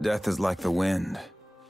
Death is like the wind,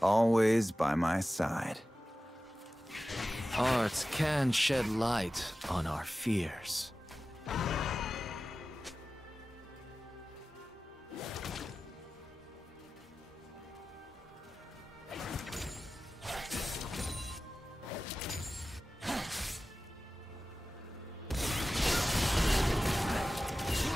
always by my side. Hearts can shed light on our fears.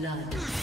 Blood.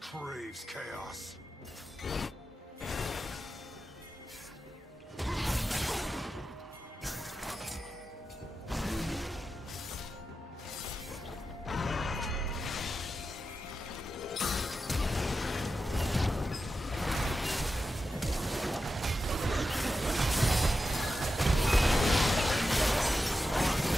Craves chaos.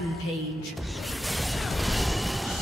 Rampage.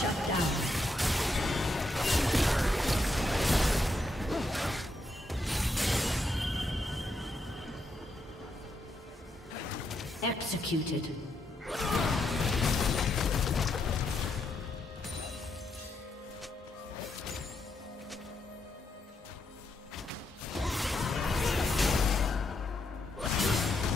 Shut down. Executed.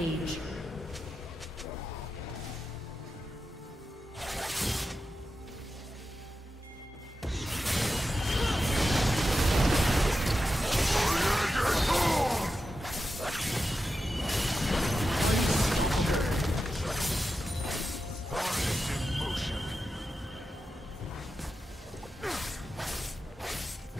age.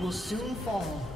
Will soon fall.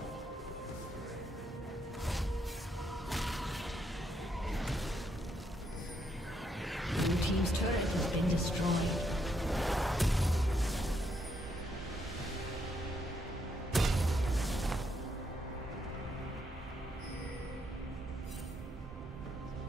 Blue Team's turret has been destroyed.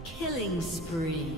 Killing spree.